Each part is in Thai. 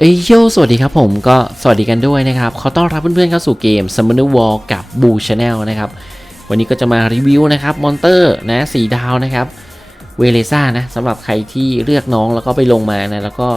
เอ้ยโยสวัสดีครับผมก็สวัสดีกันด้วยนะครับขอต้อนรับเพื่อนๆเข้าสู่เกม Summoner War กับ Boo Channel นะครับ วันนี้ก็จะมารีวิวนะครับมอนเตอร์นะสีดาวนะครับเวเลซ่านะสำหรับใครที่เลือกน้องแล้วก็ไปลงมานะแล้วก็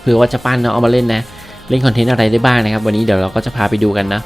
เผื่อว่าจะปั้นเนาะเอามาเล่นนะ เล่นคอนเทนต์อะไรได้บ้างนะครับ วันนี้เดี๋ยวเราก็จะพาไปดูกันนะ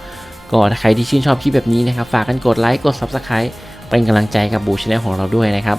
ก็ถ้าใครที่ชื่นชอบคลิปแบบนี้นะครับ ฝากกันกดไลค์กด Subscribe เป็นกำลังใจกับ Boo Channel ของเราด้วยนะครับ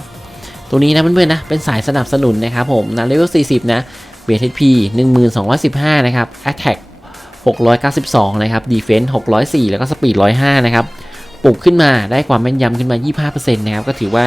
ตัวนี้นะเพื่อนๆนะเป็นสายสนับสนุนนะครับผมนะเลเวล40 นะ เวทพี1215 นะครับ Attack 692 นะครับ Defense 604 แล้วก็ Speed 105 นะครับปลุกขึ้นมาได้ความแม่นยำขึ้นมา 25%นะครับ ก็ถือว่า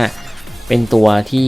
เป็นตัวที่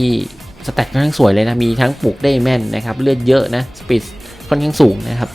สแตทค่อนข้างสวยเลยนะ มีทั้งปลุกได้แม่นนะครับ เลือดเยอะนะ Speed ค่อนข้างสูงนะครับ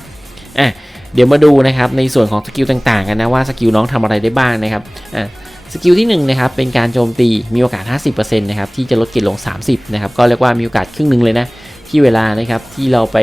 อะ เดี๋ยวมาดูนะครับ ในส่วนของสกิลต่างๆ กันนะ ว่าสกิลน้องทำอะไรได้บ้างนะครับ อะ สกิลที่1นงนะครับ เป็นการโจมตี มีโอกาส 50%นะครับ ที่จะลดเกรดลง 30 นะครับ ก็เรียกว่ามีโอกาสครึ่งหนึ่งเลยนะ ที่เวลานะครับที่เราไป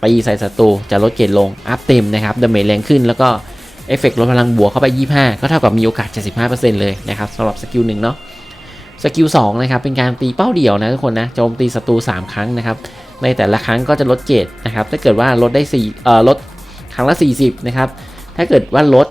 ไปใส่ศัตรูจะลดเกรดลงอัพเต็มนะครับดาเมจแรงขึ้นแล้วก็เอฟเฟกต์ลดพลังบวกเข้าไป 25 ก็เท่ากับมีโอกาส 75%เลยนะครับสำหรับสกิลหนึ่งเนาะสกิล2นะครับเป็นการตีเป้าเดี่ยวนะทุกคนนะโจมตีศัตรู 3 ครั้งนะครับในแต่ละครั้งก็จะลดเกรดนะครับถ้าเกิดว่าลดได้4เอ่อลดครั้งละ 40 นะครับถ้าเกิดว่าลด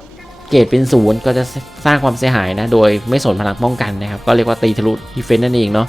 เกรดเป็นศูนย์ก็จะสร้างความเสียหายนะโดยไม่สนพลังป้องกันนะครับก็เรียกว่าตีทะลุดีเฟนต์นั่นเองเนาะ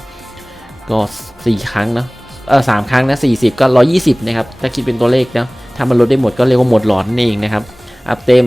ก็ 4 ครั้งเนาะ เออสามครั้งนะ40ก็120นะครับ ถ้าคิดเป็นตัวเลขนะถ้ามันลดได้หมดก็เรียกว่าหมดหลอดนั่นเองนะครับ อัพเต็ม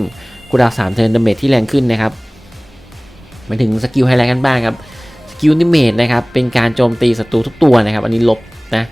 คูดาวสามเทิร์นดาเมจที่แรงขึ้นนะครับมาถึงสกิลไฮไลท์กันบ้างครับ สกิลนิเมจนะครับ เป็นการโจมตีศัตรูทุกตัวนะครับ อันนี้ลบนะ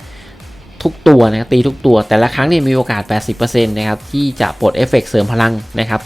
ทุกตัวนะตีทุกตัว แต่ละครั้งเนี่ยมีโอกาส 80%นะครับ ที่จะปลดเอฟเฟกต์เสริมพลังนะครับ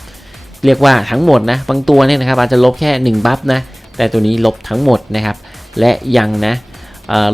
เรียกว่าทั้งหมดนะ บางตัวเนี่ยนะครับอาจจะลบแค่ 1 บัฟนะ แต่ตัวนี้ลบทั้งหมดนะครับ และยังนะ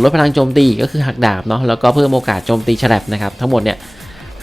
ลดพลังโจมตีก็คือหักดาบเนาะแล้วก็เพิ่มโอกาสโจมตีฉลับนะครับทั้งหมดเนี่ย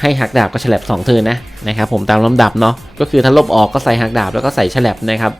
ให้หักดาบกับฉลับ2เทินนะนะครับผมตามลำดับเนาะก็คือถ้าลบออกก็ใส่หักดาบแล้วก็ใส่ฉลับนะครับ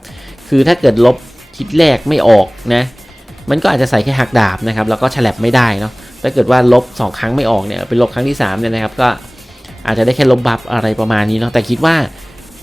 คือถ้าเกิดลบคิดแรกไม่ออกนะมันก็อาจจะใส่แค่หักดาบนะครับแล้วก็ฉลับไม่ได้เนาะถ้าเกิดว่าลบ 2 ครั้งไม่ออกเนี่ยเป็นลบครั้งที่3เนี่ยนะครับก็อาจจะได้แค่ลบบัฟอะไรประมาณนี้เนาะแต่คิดว่า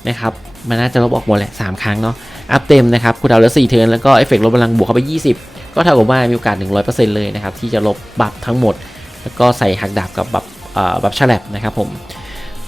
นะครับมันน่าจะลบออกหมดแหละ3ครั้งเนาะอัพเต็มนะครับคูดาวเหลือ4เทินแล้วก็เอฟเฟกต์ลดพลังบวกเข้าไป 20 ก็เท่ากับว่ามีโอกาส 100%เลยนะครับที่จะลบบัฟทั้งหมด แล้วก็ใส่หักดาบกับบัฟบัฟฉลับนะครับผม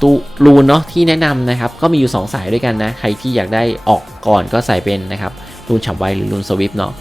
ตูรูนเนาะที่แนะนำนะครับก็มีอยู่ 2 สายด้วยกันนะ ใครที่อยากได้ออกก่อนก็ใส่เป็นนะครับรูนฉับไวหรือรูนสวิฟเนาะ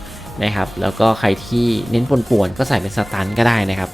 นะครับแล้วก็ใครที่เน้นป่วนๆก็ใส่เป็นสตันก็ได้นะครับ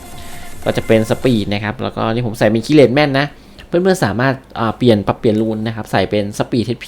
ก็จะเป็นสปีดนะครับแล้วก็นี่ผมใส่เป็นคิเลตแม่นนะ เพื่อนๆสามารถเปลี่ยนปรับเปลี่ยนรูนนะครับใส่เป็นสปีด HP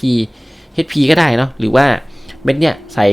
HP ก็ได้เนาะหรือว่า เม็ดเนี่ยใส่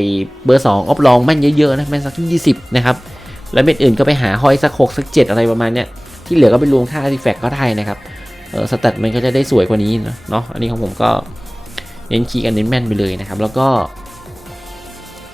เบอร์ 2ออฟลองแม่นเยอะๆนะแม่นสักยี่สิบนะครับ แล้วเม็ดอื่นก็ไปหาห้อยสักหกสักเจ็ดอะไรประมาณเนี้ยที่เหลือก็เป็นรวมค่าอาร์ติแฟกต์ก็ได้นะครับเออสแตทมันก็จะได้สวยกว่านี้เนาะอันนี้ของผมก็เน้นคีย์กันเน้นแม่นไปเลยนะครับ แล้วก็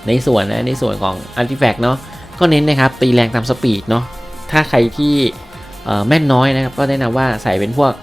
ในส่วนนะในส่วนของอาร์ติแฟกต์เนาะก็เน้นนะครับตีแรงตามสปีดเนาะถ้าใครที่แม่นน้อยนะครับ ก็แนะนำว่าใส่เป็นพวก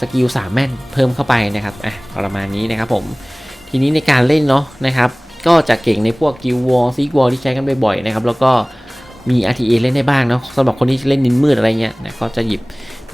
สกิลสามแม่นเพิ่มเข้าไปนะครับอะประมาณนี้นะครับผม ทีนี้ในการเล่นเนาะนะครับ ก็จะเก่งในพวกกิลวอลซิกวอลที่ใช้กันบ่อยๆนะครับแล้วก็มี RTA เล่นได้บ้างเนาะสำหรับคนที่เล่นนินมืดอะไรเงี้ยนะก็จะหยิบ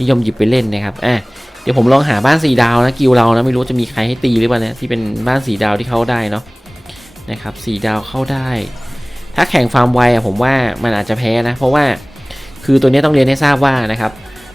นิยมหยิบไปเล่นนะครับอะเดี๋ยวผมลองหาบ้านสีดาวนะกิลเรานะไม่รู้จะมีใครให้ตีหรือเปล่านี่ยที่เป็นบ้านสีดาวที่เข้าได้เนาะนะครับสีดาวเข้าได้ ถ้าแข่งฟาร์มไวอะผมว่ามันอาจจะแพ้นะ เพราะว่าคือตัวนี้ต้องเรียนให้ทราบว่านะครับ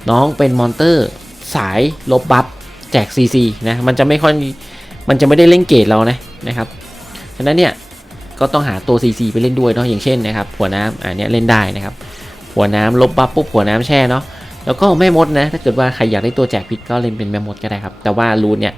น้องเป็นมอนเตอร์สายลบบัฟแจก CC นะมันจะไม่ค่อย มันจะไม่ได้เล่นเกตเรานะนะครับฉะนั้นเนี่ยก็ต้องหาตัว CC ไปเล่นด้วยเนาะอย่างเช่นนะครับหัวน้ำอันนี้เล่นได้นะครับหัวน้ำลบบัฟปุ๊บหัวน้ำแช่เนาะแล้วก็แม่มดนะถ้าเกิดว่าใครอยากได้ตัวแจกพิษก็เล่นเป็นแม่มดก็ได้ครับแต่ว่ารูนเนี่ย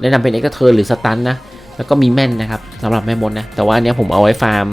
แนะนำเป็นเอ็กเทอร์หรือสตันนะแล้วก็มีแม่นนะครับสำหรับแม่มดนะแต่ว่าเนี้ยผมเอาไว้ฟาร์ม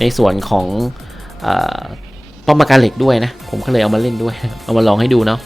ในส่วนของป้อมปราการเหล็กด้วยนะผมก็เลยเอามาเล่นด้วยเอามาลองให้ดูเนาะ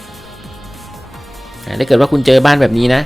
ถ้าเกิดว่าคุณเจอบ้านแบบนี้นะ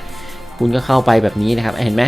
คุณก็เข้าไปแบบนี้นะครับเห็นไหม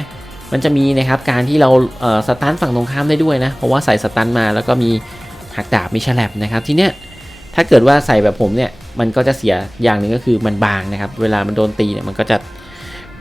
มันจะมีนะครับการที่เราสตันฝั่งตรงข้ามได้ด้วยนะ เพราะว่าใส่สตันมาแล้วก็มีหักดาบมีฉลับนะครับทีเนี้ยถ้าเกิดว่าใส่แบบผมเนี่ยมันก็จะเสียอย่างหนึ่งก็คือมันบางนะครับ เวลามันโดนตีเนี่ยมันก็จะ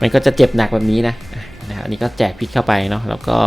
มันก็จะเจ็บหนักแบบนี้นะนะครับอันนี้ก็แจกพิษเข้าไปเนาะแล้วก็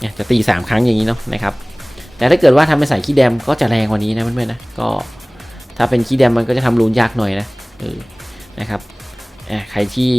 เนี่ยจะตี 3 ครั้งอย่างนี้เนาะนะครับแต่ถ้าเกิดว่าทำเป็นใส่ขี้แดมก็จะแรงกว่านี้นะเพื่อนๆนะก็ถ้าเป็นขี้แดมมันก็จะทำรูนยากหน่อยนะเออ นะครับใครที่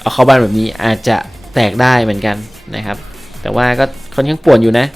เอาเข้าบ้านแบบนี้อาจจะแตกได้เหมือนกันนะครับ แต่ว่าก็ค่อนข้างปวดอยู่นะ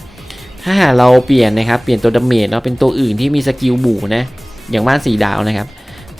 ถ้าเราเปลี่ยนนะครับ เปลี่ยนตัวดาเมจเนาะเป็นตัวอื่นที่มีสกิลบูนะ อย่างบ้านสีดาวนะครับ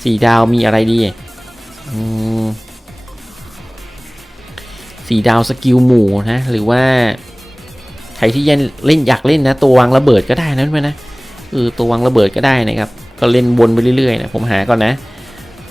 สีดาวมีอะไรดีสีดาวสกิลหมู่นะ หรือว่าใครที่ยังเล่นอยากเล่นนะ ตัววางระเบิดก็ได้นะเพื่อนนะเออตัววางระเบิดก็ได้นะครับ ก็เล่นวนไปเรื่อยๆนะผมหาก่อนนะ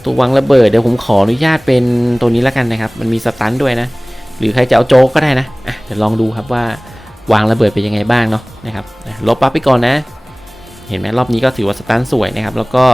ตัววางระเบิดเดี๋ยวผมขออนุญาตเป็นตัวนี้แล้วกันนะครับ มันมีสตันด้วยนะ หรือใครจะเอาโจ๊กก็ได้นะอะเดี๋ยวลองดูครับว่าวางระเบิดเป็นยังไงบ้างเนาะนะครับลบปั๊บไปก่อนนะ เห็นไหมรอบนี้ก็ถือว่าสตันสวยนะครับ แล้วก็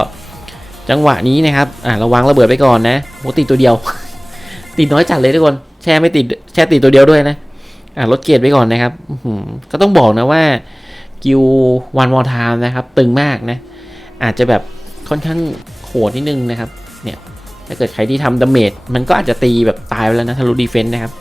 จังหวะนี้นะครับอะเราวางระเบิดไปก่อนนะโหติดตัวเดียว ติดน้อยจัดเลยทุกคนแช่ไม่ติดแช่ติดตัวเดียวด้วยนะอะลดเกียรไปก่อนนะครับก็ต้องบอกนะว่ากิววันมอทามนะครับ ตึงมากนะ อาจจะแบบค่อนข้างโหดนิดนึงนะครับ เนี่ย ถ้าเกิดใครที่ทำดาเมจมันก็อาจจะตีแบบตายไปแล้วนะทะลุดีเฟนต์นะครับ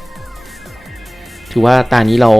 ถือว่าตานี้เรา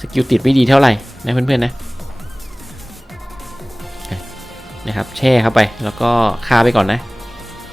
สกิลติดไม่ดีเท่าไหร่นะเพื่อนๆนะนะครับแช่เข้าไปแล้วก็คาไปก่อนนะ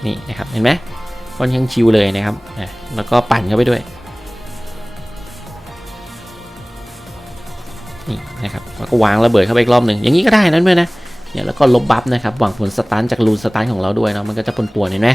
นี่นะครับเห็นไหมค่อนข้างชิวเลยนะครับอะแล้วก็ปั่นเข้าไปด้วยนี่นะครับแล้วก็วางระเบิดเข้าไปอีกรอบหนึ่งอย่างนี้ก็ได้นะเพื่อนนะ เนี่ยแล้วก็ลบบัฟนะครับหวังผลสตันจากรูนสตันของเราด้วยเนาะมันก็จะปนป่วนเห็นไหม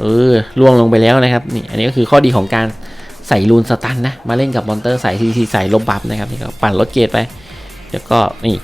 เออล่วงลงไปแล้วนะครับนี่อันนี้ก็คือข้อดีของการใส่รูนสตันนะมาเล่นกับมอนเตอร์ใส่ทีทีใส่ลบบัฟนะครับนี่ก็ปั่นลดเกรดไปแล้วก็นี่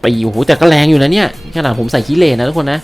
ไปโอ้โหแต่ก็แรงอยู่นะเนี่ยขนาดผมใส่ขี้เลนนะทุกคนนะ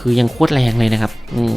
คือยังโคตรแรงเลยนะครับอืม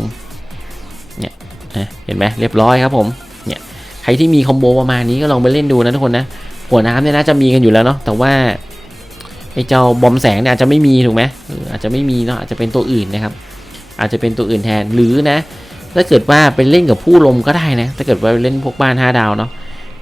เนี่ยนะเห็นไหมเรียบร้อยครับผมเนี่ยใครที่มีคอมโบประมาณนี้ก็ลองไปเล่นดูนะทุกคนนะหัวน้ำเนี่ยน่าจะมีกันอยู่แล้วเนาะแต่ว่า ไอ้เจ้าบอมแสงเนี่ยอาจจะไม่มีถูกไหมอาจจะไม่มีเนาะอาจจะเป็นตัวอื่นนะครับ อาจจะเป็นตัวอื่นแทนหรือนะ ถ้าเกิดว่าไปเล่นกับผู้ลมก็ได้นะถ้าเกิดว่าไปเล่นพวกบ้าน 5 ดาวเนาะ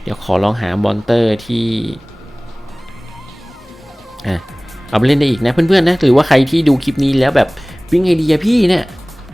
เดี๋ยวขอลองหามอนเตอร์ที่อะเอาไปเล่นได้อีกนะเพื่อนๆนะหรือว่าใครที่ดูคลิปนี้แล้วแบบวิ่งไอเดียพี่เนี่ย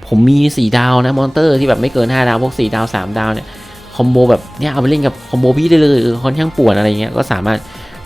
ผมมี 4 ดาวนะมอนเตอร์ที่แบบไม่เกิน 5 ดาวพวก 4 ดาว 3 ดาวเนี่ยคอมโบแบบเนี่ยเอาไปเล่นกับคอมโบพี่ได้เลยเออค่อนข้างปวดอะไรเงี้ยก็สามารถ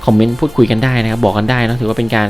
คอมเมนต์พูดคุยกันได้นะครับ บอกกันได้เนะถือว่าเป็นการ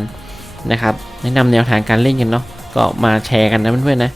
นะครับ แนะนำแนวทางการเล่นกันเนาะก็มาแชร์กันนะเพื่อนๆนะ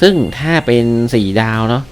ซึ่งถ้าเป็น 4 ดาวเนาะ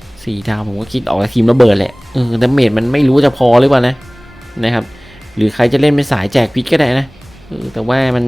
4ดาวผมก็คิดออกทีมระเบิดแหละเออดาเมจมันไม่รู้จะพอหรือเปล่านะนะครับ หรือใครจะเล่นเป็นสายแจกพิษก็ได้นะออแต่ว่ามัน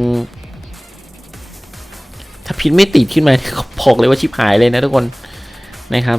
ถ้าพิษไม่ติดขึ้นมาบอกเลยว่าชิบหายเลยนะทุกคนนะครับ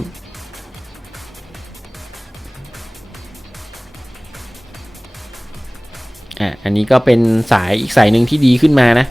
อะอันนี้ก็เป็นสายอีกสายหนึ่งที่ดีขึ้นมานะ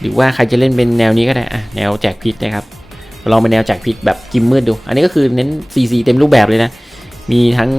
หรือว่าใครจะเล่นเป็นแนวนี้ก็ได้อะแนวแจกพิษนะครับลองเป็นแนวแจกพิษแบบกิมมืดดู อันนี้ก็คือเน้น CC เต็มรูปแบบเลยนะ มีทั้ง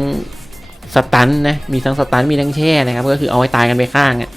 สตันนะมีทั้งสตันมีทั้งแช่นะครับ ก็คือเอาไว้ตายกันไปข้างอะ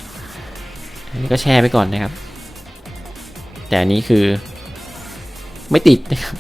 อันนี้ก็แช่ไปก่อนนะครับ แต่อันนี้คือไม่ติดนะครับ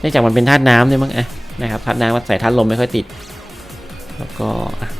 เนื่องจากมันเป็นธาตุน้ำเนี่ยมั้งอะนะครับธาตุน้ำมันใส่ธาตุลมไม่ค่อยติด แล้วก็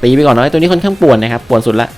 ตีไปก่อนเนาะตัวนี้ค่อนข้างป่วนนะครับป่วนสุดละ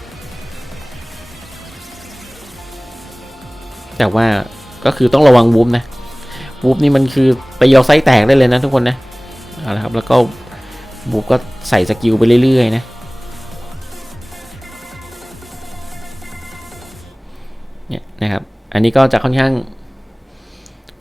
แต่ว่าก็คือต้องระวังวูฟนะวูฟนี่มันคือไปยอไส้แตกได้เลยนะทุกคนนะเอาละครับแล้วก็วูฟก็ใส่สกิลไปเรื่อยๆนะเนี่ยนะครับ อันนี้ก็จะค่อนข้าง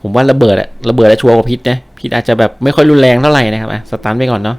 ผมว่าระเบิดอะระเบิดและชัวร์กว่าพิษนะพิษอาจจะแบบไม่ค่อยรุนแรงเท่าไหร่นะครับอะสตันไปก่อนเนาะ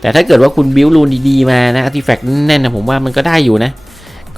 แต่ถ้าเกิดว่าคุณบิวรูนดีๆมานะอาร์ติแฟกต์แน่นนะผมว่ามันก็ได้อยู่นะ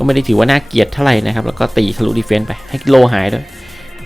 ก็ไม่ได้ถือว่าน่าเกลียดเท่าไหร่นะครับ แล้วก็ตีทะลุดีเฟนส์ไปให้โลหายด้วย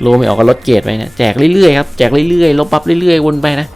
โลไม่ออกก็ลดเกรดไปนะแจกเรื่อยๆครับแจกเรื่อยๆลบปั๊บเรื่อยๆวนไปนะ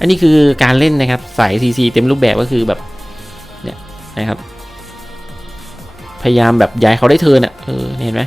อันนี้คือการเล่นนะครับสายซีซีเต็มรูปแบบก็คือแบบเนี่ยนะครับ พยายามแบบย้ายเขาได้เทินอะเออเห็นไหม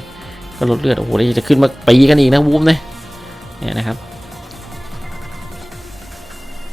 ก็ลดเลือดโอ้โหจะขึ้นมาปีกันอีกนะวูฟเลยเนี่ยนะครับ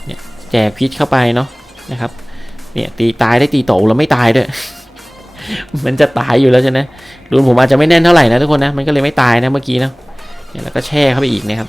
เนี่ยแจกพิษเข้าไปเนาะนะครับเนี่ยตีตายได้ตีโตแล้วไม่ตายด้วย มันจะตายอยู่แล้วใช่ไหมรูนผมอาจจะไม่แน่นเท่าไหร่นะทุกคนนะ มันก็เลยไม่ตายนะเมื่อกี้นะแล้วก็แช่เข้าไปอีกนะครับ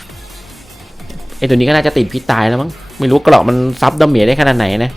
ไอตัวนี้ก็น่าจะติดพิษตายแล้วมั้ง ไม่รู้เกราะมันซับดาเมจได้ขนาดไหนนะ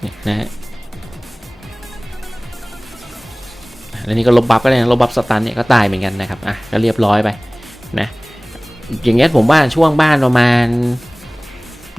เนี่ยนะฮะแล้วนี่ก็ลบบัฟก็ได้นะลบบัฟสตันเนี่ยก็ตายเหมือนกันนะครับ อะ ก็เรียบร้อยไปนะ อย่างเงี้ยผมว่าช่วงบ้านประมาณ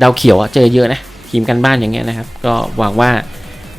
ดาวเขียวอะเจอเยอะนะ ทีมกันบ้านอย่างเงี้ยนะครับ ก็หวังว่า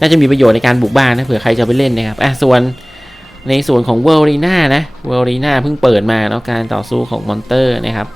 น่าจะมีประโยชน์ในการบุกบ้านนะเผื่อใครจะไปเล่นนะครับอะส่วนในส่วนของเวลรีนานะเวลรีนาเพิ่งเปิดมาเนาะการต่อสู้ของมอนเตอร์นะครับ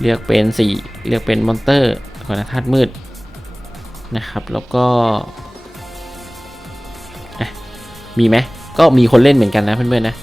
เลือกเป็นสี่เลือกเป็นมอนเตอร์ก่อนนะธาตุมืดนะครับ แล้วก็มีไหมก็มีคนเล่นเหมือนกันนะเพื่อนๆนะ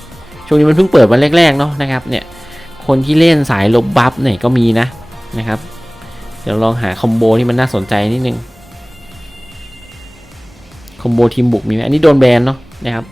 ช่วงนี้มันเพิ่งเปิดวันแรกๆเนาะนะครับเนี่ยคนที่เล่นสายลบบัฟเนี่ยก็มีนะนะครับ เดี๋ยวลองหาคอมโบที่มันน่าสนใจนิดนึงคอมโบทีมบุกมีไหมอันนี้โดนแบนเนาะนะครับ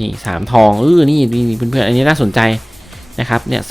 นี่สามทองเออนี่นี่เพื่อนๆอันนี้น่าสนใจนะครับ เนี่ย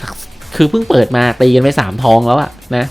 คือเพิ่งเปิดมาตีกันไปสามทองแล้วอะนะ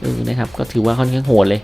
เออนะครับ ก็ถือว่าค่อนข้างโหดเลย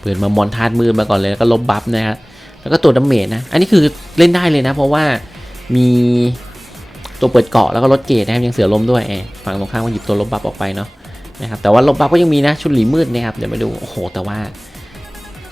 เปิดมามอนทาดมือมาก่อนเลยแล้วก็ลบบัฟนะครับแล้วก็ตัวดาเมจนะ อันนี้คือเล่นได้เลยนะ เพราะว่า มีตัวเปิดเกาะแล้วก็ลดเกรดนะครับยังเสือลมด้วยฝั่งตรงข้ามก็หยิบตัวลบบัฟออกไปเนาะนะครับแต่ว่าลบบัฟก็ยังมีนะชุดหลีมืดนะครับเดี๋ยวมาดูโอ้โหแต่ว่า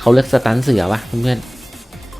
เขาเลือกสตันเสือวะเพื่อน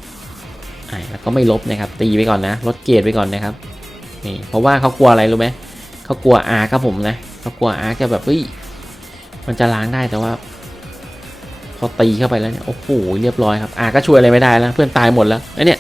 ๆอ่าแล้วก็ไม่ลบนะครับตีไปก่อนนะลดเกรดไปก่อนนะครับนี่เพราะว่าเขากลัวอะไรรู้ไหมเขากลัวอาร์ครับผมนะเขากลัวอาร์จะแบบเฮ้ยมันจะล้างได้แต่ว่า พอตีเข้าไปแล้วเนี่ยโอ้โหเรียบร้อยครับอาร์ก็ช่วยอะไรไม่ได้แล้ว เพื่อนตายหมดแล้วไอ้เนี่ย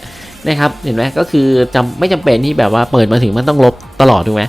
นะครับเห็นไหมก็คือจำไม่จำเป็นที่แบบว่าเปิดมาถึงมันต้องลบตลอดถูกไหม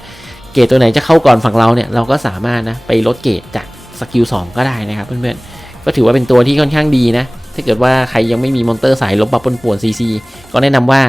เกรดตัวไหนจะเข้าก่อนฝั่งเราเนี่ยเราก็สามารถนะไปลดเกรดจากสกิล2ก็ได้นะครับเพื่อนๆก็ถือว่าเป็นตัวที่ค่อนข้างดีนะถ้าเกิดว่าใครยังไม่มีมอนเตอร์สายลบบัฟปนป่วนซีซีก็แนะนำว่า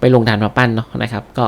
ไปลงดันมาปั้นเนาะนะครับก็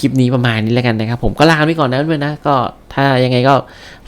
คลิปนี้ประมาณนี้แล้วกันนะครับ ผมก็ลาไปก่อนนะเพื่อนนะ ก็ถ้ายังไงก็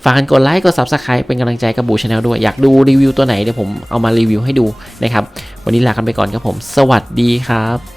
ฝากกันกดไลค์กด Subscribe เป็นกำลังใจกับบูชาแนลด้วย อยากดูรีวิวตัวไหนเดี๋ยวผมเอามารีวิวให้ดูนะครับ วันนี้ลากันไปก่อนครับผม สวัสดีครับ